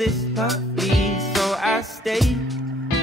this puppy, so I stay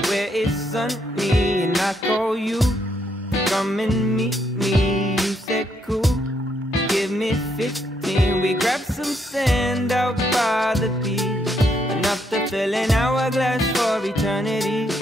where it's sunny and I call you. Come and meet me, you said cool. Give me 15, we grab some sand out by the beach. Enough to fill an hourglass for eternity.